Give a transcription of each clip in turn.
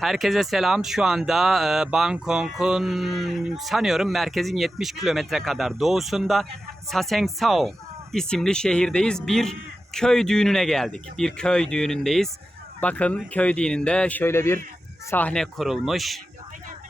Herkese selam. Şu anda e, Bangkok'un sanıyorum merkezin 70 kilometre kadar doğusunda Sasengsao isimli şehirdeyiz. Bir köy düğününe geldik. Bir köy düğünündeyiz. Bakın köy düğününde şöyle bir sahne kurulmuş.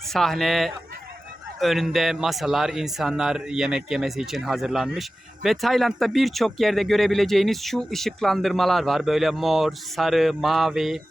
Sahne önünde masalar, insanlar yemek yemesi için hazırlanmış. Ve Tayland'da birçok yerde görebileceğiniz şu ışıklandırmalar var. Böyle mor, sarı, mavi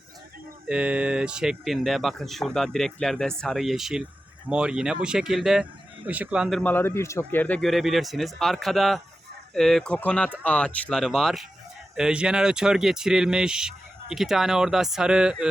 e, şeklinde. Bakın şurada direklerde sarı, yeşil, mor yine. Bu şekilde ışıklandırmaları birçok yerde görebilirsiniz. Arkada e, kokonat ağaçları var. E, jeneratör getirilmiş. İki tane orada sarı e,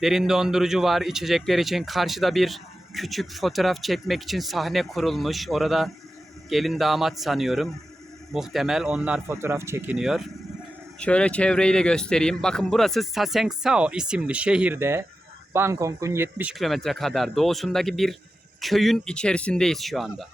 derin dondurucu var içecekler için. Karşıda bir küçük fotoğraf çekmek için sahne kurulmuş. Orada gelin damat sanıyorum. Muhtemel onlar fotoğraf çekiniyor. Şöyle çevreyi de göstereyim. Bakın burası Sasengsao isimli şehirde Bangkok'un 70 kilometre kadar doğusundaki bir köyün içerisindeyiz şu anda.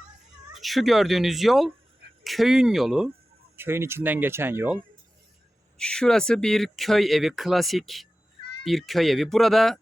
Şu gördüğünüz yol köyün yolu. Köyün içinden geçen yol. Şurası bir köy evi, klasik bir köy evi. Burada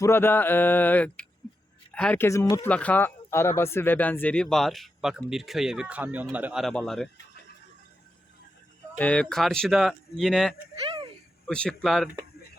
burada e, herkesin mutlaka arabası ve benzeri var. Bakın bir köy evi, kamyonları, arabaları. Ee, karşıda yine ışıklar,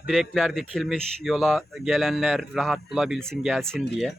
direkler dikilmiş yola gelenler rahat bulabilsin gelsin diye.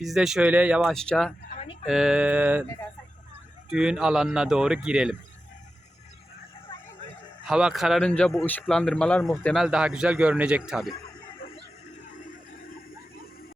Biz de şöyle yavaşça ee, düğün alanına doğru girelim. Hava kararınca bu ışıklandırmalar muhtemel daha güzel görünecek tabi.